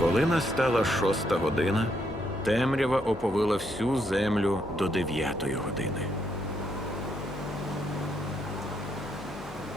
Коли настала шоста година, темрява оповила всю землю до дев'ятої години.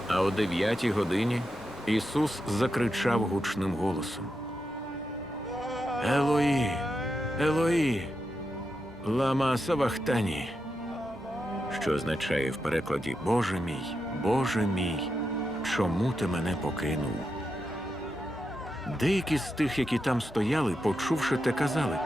А о дев'ятій годині Ісус закричав гучним голосом: Елої, Елої, лама савахтані, що означає в перекладі Боже мій, Боже мій, чому ти мене покинув? Деякі з тих, які там стояли, почувши те, казали: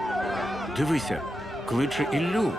Дивися, кличе Іллю.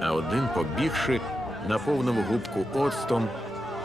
А один, побігши, наповнив губку оцтом,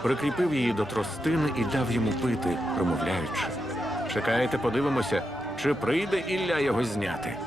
прикріпив її до тростини і дав йому пити, промовляючи. Чекайте, подивимося, чи прийде Ілля його зняти.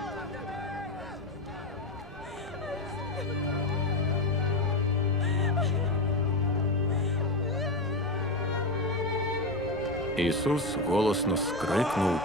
Ісус голосно скрикнув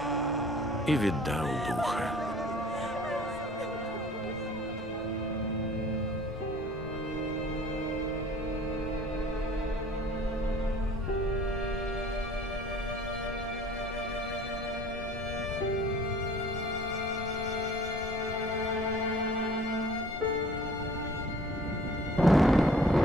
і віддав духа.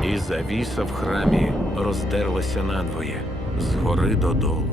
І завіса в храмі роздерлася надвоє згори додолу.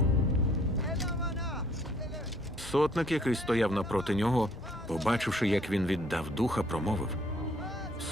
Сотник, який стояв напроти нього, побачивши, як він віддав духа, промовив: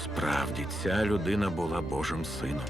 Справді, ця людина була Божим сином.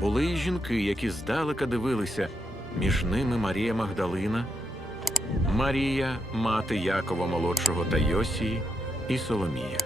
Були й жінки, які здалека дивилися, між ними Марія Магдалина, Марія, мати Якова молодшого та Йосії, і Соломія.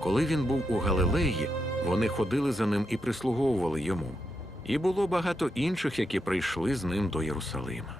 Коли він був у Галилеї, вони ходили за ним і прислуговували йому. І було багато інших, які прийшли з ним до Єрусалима.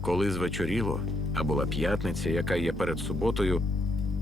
Коли звечоріло, а була п'ятниця, яка є перед суботою,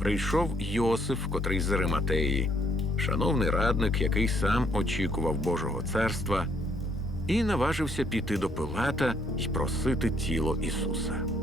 прийшов Йосиф, котрий з Ариматеї, шановний радник, який сам очікував Божого царства, і наважився піти до Пилата і просити тіло Ісуса.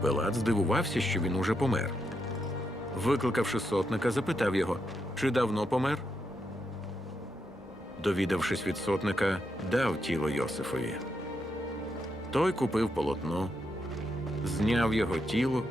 Пилат здивувався, що він уже помер. Викликавши сотника, запитав його, чи давно помер. Довідавшись від сотника, дав тіло Йосифові. Той купив полотно, зняв його тіло,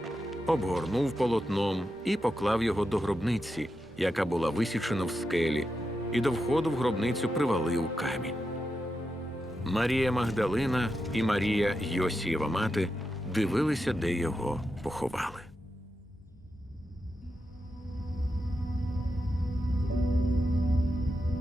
обгорнув полотном і поклав його до гробниці, яка була висічена в скелі, і до входу в гробницю привалив камінь. Марія Магдалина і Марія Йосієва мати дивилися, де його поховали.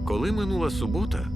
Коли минула субота,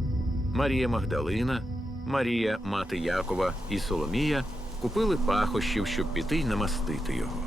Марія Магдалина, Марія мати Якова і Соломія купили пахощів, щоб піти й намастити його.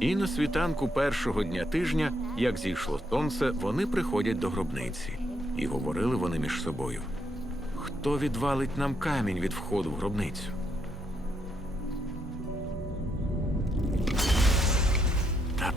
І на світанку першого дня тижня, як зійшло сонце, вони приходять до гробниці. І говорили вони між собою: Хто відвалить нам камінь від входу в гробницю?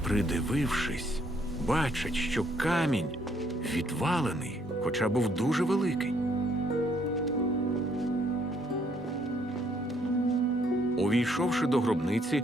Придивившись, бачать, що камінь відвалений, хоча був дуже великий. Увійшовши до гробниці,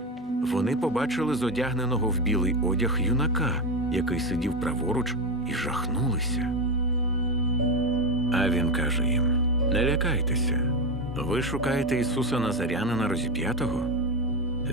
вони побачили зодягненого в білий одяг юнака, який сидів праворуч, і жахнулися. А він каже їм: Не лякайтеся. Ви шукаєте Ісуса Назарянина розіп'ятого?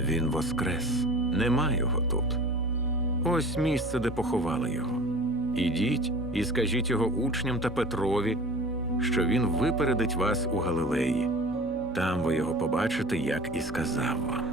Він воскрес, нема його тут. Ось місце, де поховали його. Ідіть і скажіть його учням та Петрові, що він випередить вас у Галилеї. Там ви його побачите, як і сказав вам.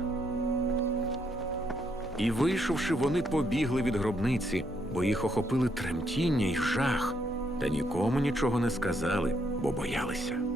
І вийшовши, вони побігли від гробниці, бо їх охопили тремтіння й жах, та нікому нічого не сказали, бо боялися.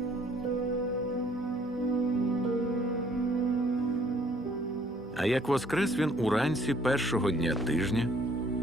А як воскрес він уранці першого дня тижня,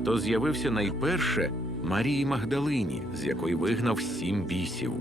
то з'явився найперше Марії Магдалині, з якої вигнав сім бісів.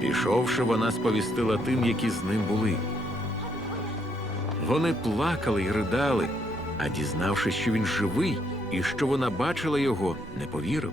Пішовши, вона сповістила тим, які з ним були. Вони плакали й ридали, а дізнавшись, що він живий і що вона бачила його, не повірив.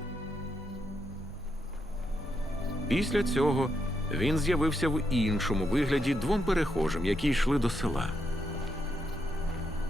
Після цього він з'явився в іншому вигляді двом перехожим, які йшли до села.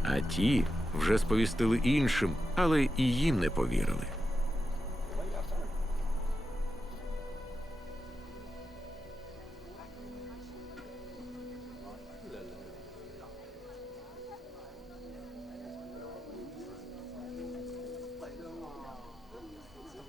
А ті, вже сповістили іншим, але і їм не повірили.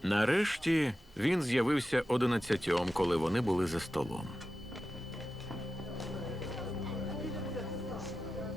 Нарешті він з'явився одинадцятьом, коли вони були за столом.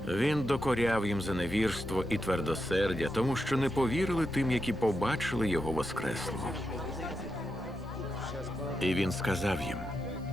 Він докоряв їм за невірство і твердосердя, тому що не повірили тим, які побачили його воскреслого. І він сказав їм: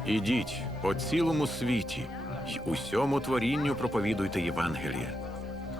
Ідіть по цілому світі й усьому творінню проповідуйте Євангеліє.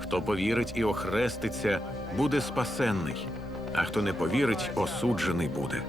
Хто повірить і охреститься, буде спасенний, а хто не повірить, осуджений буде.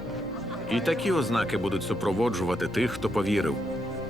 І такі ознаки будуть супроводжувати тих, хто повірив.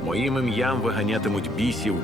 Моїм ім'ям виганятимуть бісів,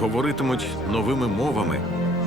говоритимуть новими мовами,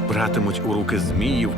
братимуть у руки зміїв,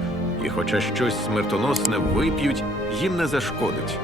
і хоча щось смертоносне вип'ють, їм не зашкодить.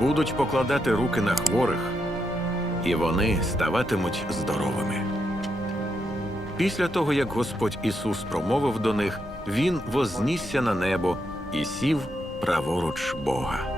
Будуть покладати руки на хворих, і вони ставатимуть здоровими. Після того, як Господь Ісус промовив до них, Він вознісся на небо і сів праворуч Бога.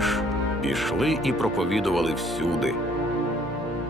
Ж пішли і проповідували всюди,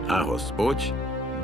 а Господь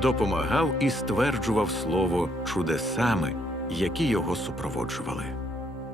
допомагав і стверджував слово чудесами, які його супроводжували.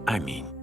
Амінь.